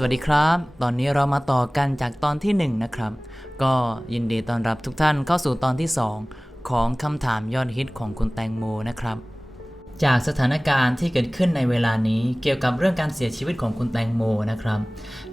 สวัสดีครับ ตอนนี้เรามาต่อกันจากตอนที่ 1 นะครับ ก็ยินดีต้อนรับทุกท่านเข้าสู่ตอนที่ 2 ของคำถามยอดฮิตของคุณแตงโมนะครับ จากสถานการณ์ที่เกิดขึ้นในเวลานี้เกี่ยวกับเรื่องการเสียชีวิตของคุณแตงโมนะครับ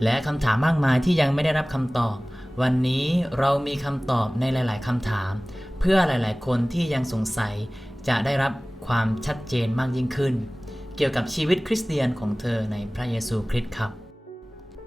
และคำถามมากมายที่ยังไม่ได้รับคำตอบ วันนี้เรามีคำตอบในหลาย ๆคำถาม เพื่อหลาย ๆ คนที่ยังสงสัยจะได้รับความชัดเจนมากยิ่งขึ้น เกี่ยวกับชีวิตคริสเตียนของเธอในพระเยซูคริสต์ครับ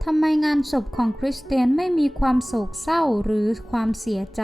ทำไมงานศพของคริสเตียนไม่มีความโศกเศร้าหรือความเสียใจ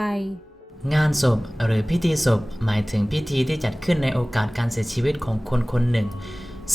งานศพหรือพิธีศพหมายถึงพิธีที่จัดขึ้นในโอกาสการเสียชีวิตของคนคนหนึ่ง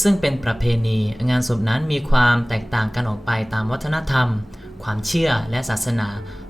ซึ่งเป็นประเพณี งานศพนั้นมีความแตกต่างกันออกไปตามวัฒนธรรม ความเชื่อและศาสนา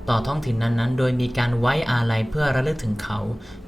ต่อท้องถิ่นนั้นๆ โดยมีการไว้อาลัยเพื่อระลึกถึงเขา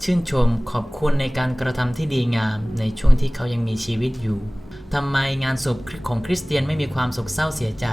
ชื่นชมขอบคุณในการกระทำที่ดีงาม ในช่วงที่เขายังมีชีวิตอยู่ทำไมงานศพของคริสเตียนไม่มีความโศกเศร้าเสียใจ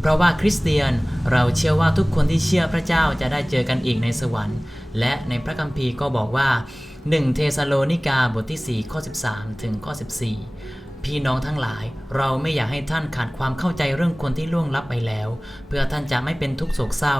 เพราะว่าคริสเตียนเราเชื่อว่าทุกคนที่เชื่อพระเจ้าจะได้เจอกันอีกในสวรรค์ และในพระคัมภีร์ก็บอกว่า 1 เทสโลนิกาบทที่ 4 ข้อ 13 ถึงข้อ 14 พี่น้องทั้งหลาย เราไม่อยากให้ท่านขาดความเข้าใจเรื่องคนที่ล่วงลับไปแล้ว เพื่อท่านจะไม่เป็นทุกข์โศกเศร้า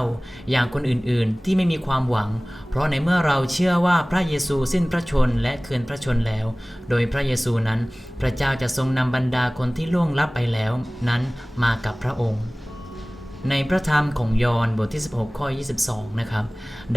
อย่างคนอื่นๆ ที่ไม่มีความหวัง เพราะในเมื่อเราเชื่อว่าพระเยซูสิ้นพระชนและคืนพระชนแล้ว โดยพระเยซูนั้น พระเจ้าจะทรงนำบรรดาคนที่ล่วงลับไปแล้ว นั้นมากับพระองค์ ในพระธรรมของยอห์นบทที่ 16 ข้อ 22 นะครับ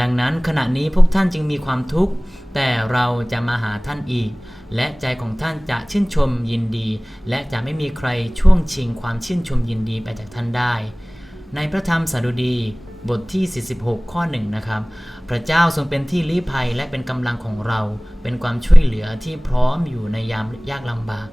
ดังนั้นขณะนี้พวกท่านจึงมีความทุกข์ แต่เราจะมาหาท่านอีก และใจของท่านจะชื่นชมยินดี และจะไม่มีใครช่วงชิงความชื่นชมยินดีไปจากท่านได้ ในพระธรรมสดุดีบทที่ 46 ข้อ 1 นะครับ พระเจ้าทรงเป็นที่ลี้ภัยและเป็นกำลังของเรา เป็นความช่วยเหลือที่พร้อมอยู่ในยามยากลำบาก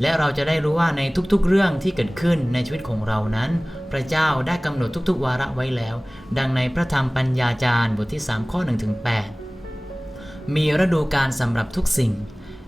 และเราจะได้รู้ว่าในทุกๆเรื่องที่เกิดขึ้นในชีวิตของเรานั้น พระเจ้าได้กำหนดทุกๆ วาระไว้แล้ว ดังในพระธรรมปัญญาจารย์บทที่ 3 ข้อ1ถึง8มีฤดูการสำหรับทุกสิ่ง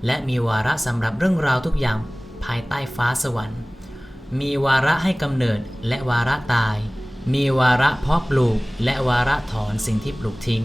และมีวาระสำหรับเรื่องราวทุกอย่างภายใต้ฟ้าสวรรค์ มีวาระให้กำเนิดและวาระตาย มีวาระเพาะปลูก และวาระถอนสิ่งที่ปลูกทิ้ง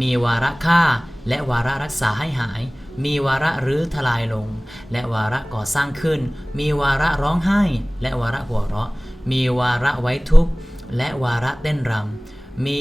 มีวาระฆ่าและวาระรักษาให้หาย มีวาระรื้อทลายลง และวาระก่อสร้างขึ้น มีวาระร้องไห้ และวาระหัวเราะ มีวาระไว้ทุกข์ และวาระเต้นรำ มี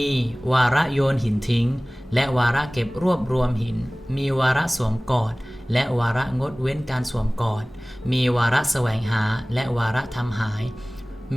วาระโยนหินทิ้ง และวาระเก็บรวบรวมหิน มีวาระสวมกอด และวาระงดเว้นการสวมกอด มีวาระแสวงหา และวาระทำหาย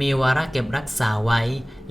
มีวาระเก็บรักษาไว้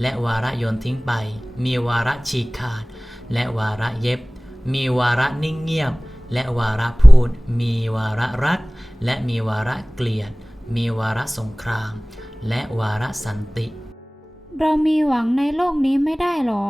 และวาระโยนทิ้งไป มีวาระฉีกขาด และวาระเย็บ มีวาระนิ่งเงียบ และวาระพูด มีวาระรัก และมีวาระเกลียด มีวาระสงคราม และวาระสันติ เรามีหวังในโลกนี้ไม่ได้หรอ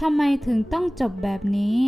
ทำไมถึงต้องจบแบบนี้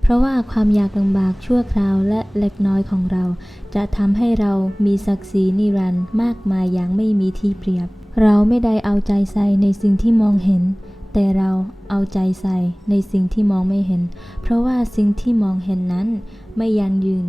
เพราะว่าความยากลำบากชั่วคราวและเล็กน้อยของเรา จะทำให้เรามีศักดิ์ศรีนิรันดร์มากมายอย่างไม่มีที่เปรียบ เราไม่ได้เอาใจใส่ในสิ่งที่มองเห็น แต่เราเอาใจใส่ในสิ่งที่มองไม่เห็น เพราะว่าสิ่งที่มองเห็นนั้นไม่ยั่งยืน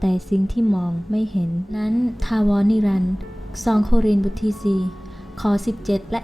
แต่สิ่งที่มองไม่เห็นนั้นทาวรนิรันดร์2โครินธ์บทที่4ข้อ17 และ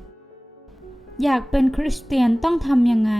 18 อยากเป็นคริสเตียนต้องทำยังไง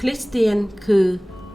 คริสเตียนคือ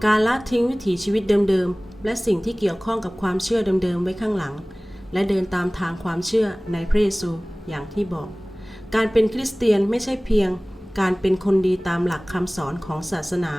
การละทิ้งวิถีชีวิตเดิมๆ และสิ่งที่เกี่ยวข้องกับความเชื่อเดิมๆ ไว้ข้างหลัง และเดินตามทางความเชื่อในพระเยซูอย่างที่บอก การเป็นคริสเตียนไม่ใช่เพียง การเป็นคนดีตามหลักคำสอนของศาสนา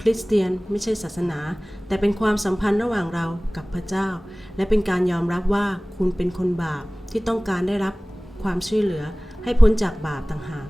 คริสเตียนไม่ใช่ศาสนา แต่เป็นความสัมพันธ์ระหว่างเรากับพระเจ้า และเป็นการยอมรับว่าคุณเป็นคนบาปที่ต้องการได้รับความช่วยเหลือให้พ้นจากบาปต่างหาก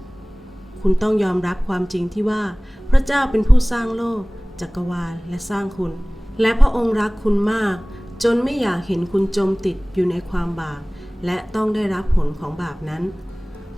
คุณต้องยอมรับความจริงที่ว่า พระเจ้าเป็นผู้สร้างโลก จักรวาลและสร้างคุณ และพระองค์รักคุณมาก จนไม่อยากเห็นคุณจมติดอยู่ในความบาปและต้องได้รับผลของบาปนั้น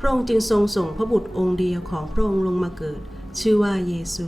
พระองค์จึงทรงส่งพระบุตรองค์เดียวของพระองค์ลงมาเกิด ชื่อว่าเยซู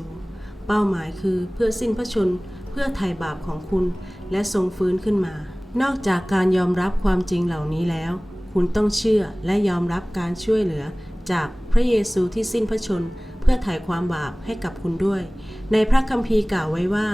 เป้าหมายคือเพื่อสิ้นพระชนเพื่อไถ่บาปของคุณและทรงฟื้นขึ้นมา นอกจากการยอมรับความจริงเหล่านี้แล้ว คุณต้องเชื่อและยอมรับการช่วยเหลือ จากพระเยซูที่สิ้นพระชนเพื่อไถ่ความบาปให้กับคุณด้วย ในพระคัมภีร์กล่าวไว้ว่า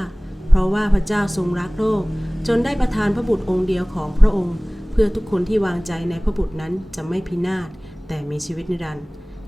เพราะว่าพระเจ้าทรงรักโลก จนได้ประทานพระบุตรองค์เดียวของพระองค์ เพื่อทุกคนที่วางใจในพระบุตรนั้นจะไม่พินาศ แต่มีชีวิตนิรันดร์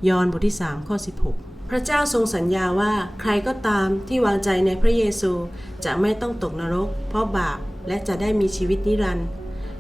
ยอห์นบทที่3ข้อ16 พระเจ้าทรงสัญญาว่าใครก็ตามที่วางใจในพระเยซูจะไม่ต้องตกนรก เพราะบาปและจะได้มีชีวิตนิรันดร์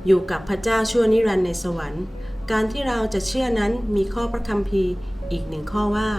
อยู่กับพระเจ้าชั่วนิรันดร์ในสวรรค์ การที่เราจะเชื่อนั้นมีข้อพระคัมภีร์อีกหนึ่งข้อว่า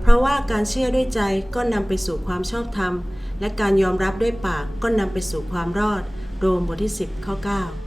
เพราะว่าการเชื่อด้วยใจก็นำไปสู่ความชอบธรรม และการยอมรับด้วยปากก็นำไปสู่ความรอด โรมบทที่ 10ข้อ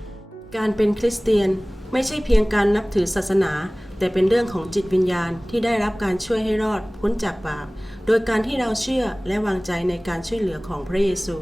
9 การเป็นคริสเตียนไม่ใช่เพียงการนับถือศาสนา แต่เป็นเรื่องของจิตวิญญาณที่ได้รับการช่วยให้รอดพ้นจากบาป โดยการที่เราเชื่อและวางใจในการช่วยเหลือของพระเยซู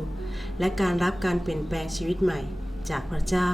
และการรับการเปลี่ยนแปลงชีวิตใหม่จากพระเจ้า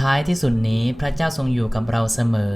ท้ายที่สุดนี้พระเจ้าทรงอยู่กับเราเสมอ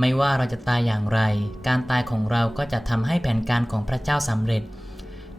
ไม่ว่าเราจะตายอย่างไร การตายของเราก็จะทำให้แผนการของพระเจ้าสำเร็จ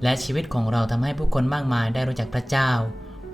และชีวิตของเราทำให้ผู้คนมากมายได้รู้จักพระเจ้า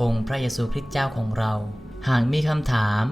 องค์พระเยซูคริสต์เจ้าของเรา หากมีคำถาม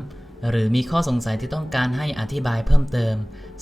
หรือมีข้อสงสัยที่ต้องการให้อธิบายเพิ่มเติม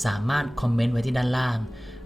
สามารถคอมเมนต์ไว้ที่ด้านล่าง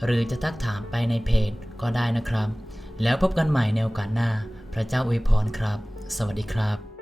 หรือจะทักถามไปในเพจก็ได้นะครับ แล้วพบกันใหม่ในโอกาสหน้า พระเจ้าอวยพรครับ สวัสดีครับ